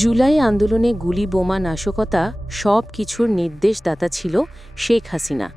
জুলাই আন্দোলনে গুলি বোমা নাশকতা সব কিছুর নির্দেশদাতা ছিল শেখ হাসিনা।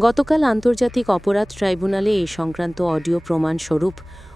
গতকাল আন্তর্জাতিক অপরাধ ট্রাইব্যুনালে এই সংক্রান্ত অডিও প্রমাণ স্বরূপ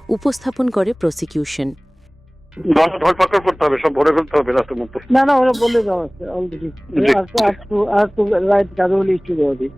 উপস্থাপন করে প্রসিকিউশন। করতে হবে সব ভরে ফেলতে হবে না না ওরা বলে দেওয়া আছে already R two R two right কাজল ইস্যু দেওয়া দিই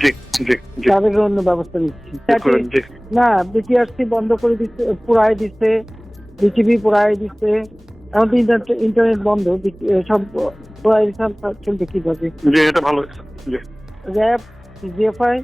জি জি জি। তাদের অন্য ব্যবস্থা নিচ্ছি। না বিটিআরসি বন্ধ করে দিচ্ছে পুরাই দিচ্ছে বিটিভি পুরাই দিচ্ছে তো ইন্টারনেট ইন্টারনেট বন্ধ সব চলবে কীভাবে? জি এটা ভালো র্যাব জিএফআই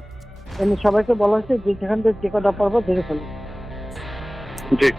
এমনি সবাইকে বলা হয়েছে যে যেখান থেকে যে কটা পারব দেখে ফেলো। জি।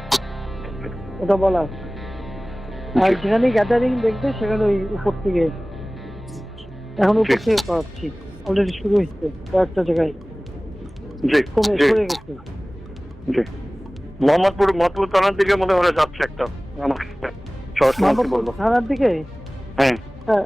ওটা বলা আছে। আর। যেখানে গ্যাদারিং দেখবে সেখানে ওই উপর থেকে এখন উপর থেকে করাচ্ছি অলরেডি শুরু হয়েছে কয়েকটা জায়গায়। জি কমে সরে গেছে। জি। মোহাম্মদপুর মোহাম্মদপুর থানার দিকে মনে হয় যাচ্ছে একটা। আমাকে স্বরাষ্ট্রমন্ত্রী বলল থানার দিকে? হ্যাঁ। হ্যাঁ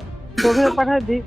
পাঠায় দিই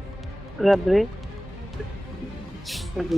র্যাবরে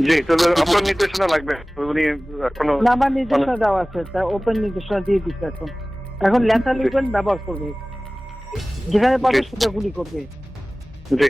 জি তাহলে আপনার নির্দেশনা লাগবে। উনি এখনও না আমার নির্দেশনা দেওয়া আছে। তা ওপেন নির্দেশনা দিয়ে দিচ্ছে এখন। এখন ল্যাথা লিখবেন ব্যবহার করবে। যেখানে পাবে সেটা গুলি করবে। জি।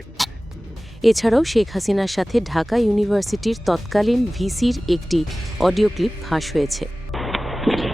এছাড়াও শেখ হাসিনার সাথে ঢাকা ইউনিভার্সিটির তৎকালীন ভিসির একটি অডিও ক্লিপ ফাঁস হয়েছে।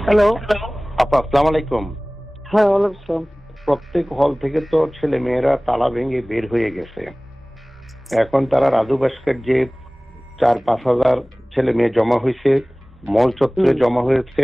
হ্যালো আপা আসসালাম আলাইকুম। হ্যাঁ ওয়ালাইকুম আসসালাম। প্রত্যেক হল থেকে তো ছেলে মেয়েরা তালা ভেঙে বের হয়ে গেছে। এখন তারা রাজু ভাস্কর যে চার পাঁচ হাজার ছেলে মেয়ে জমা হয়েছে মল চত্বরে জমা হয়েছে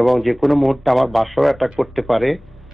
এবং যে কোনো মুহূর্তে আমার বাসাও অ্যাটাক করতে পারে।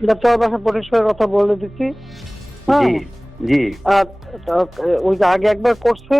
ডাক্তার বাসা পরিষ্কার কথা বলে দিচ্ছি। হ্যাঁ। জি জি। আর আর, ওই যে আগে একবার করছে।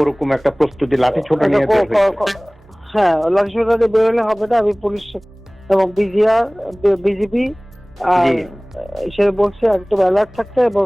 ওরকম একটা প্রস্তুতি লাঠি ছোট নিয়ে হ্যাঁ লাঠিসোঁটা বেরোলে হবে না আমি পুলিশ এবং বিজিআর বিজিবি আর সে বলছে একদম অ্যালার্ট থাকতে এবং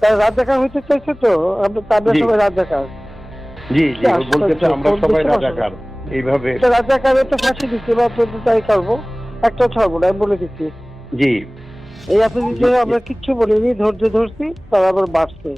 তার রাত দেখা হইতে চাইছে তো তাদের সবাই রাত দেখা। জি জি আমরা সবাই রাজাকার এইভাবে। রাত দেখা তো ফাঁসি দিচ্ছি বা চোদ্দ তারিখ করব একটা ছাড়বো না বলে দিচ্ছি। জি। এই ধরে আমরা কিচ্ছু বলিনি ধৈর্য ধরছি তার আবার বাড়ছে।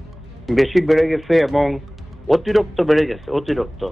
বেশি বেড়ে গেছে এবং অতিরিক্ত বেড়ে গেছে অতিরিক্ত।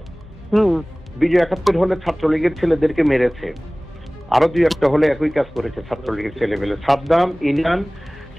হুম। বিজয় একাত্তর হলে ছাত্রলীগের ছেলেদেরকে মেরেছে। আরও দুই একটা হলে একই কাজ করেছে ছাত্রলীগের ছেলে মেলে সাদ্দাম, ইনান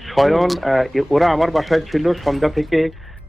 স্বয়ন ওরা আমার বাসায় ছিল। সন্ধ্যা থেকে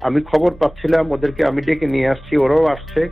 আমি খবর পাচ্ছিলাম, ওদেরকে আমি ডেকে নিয়ে আসছি, ওরাও আসছে।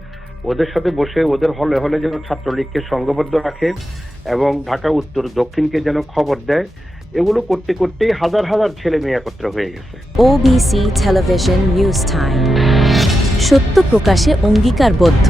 ওদের সাথে বসে ওদের হলে হলে যেন ছাত্রলীগকে সংঘবদ্ধ রাখে এবং ঢাকা, উত্তর, দক্ষিণকে যেন খবর দেয়। এগুলো করতে করতেই হাজার হাজার ছেলে মেয়ে একত্র হয়ে গেছে। ওবিসি টেলিভিশন নিউজ টাইম সত্য প্রকাশে অঙ্গীকারবদ্ধ।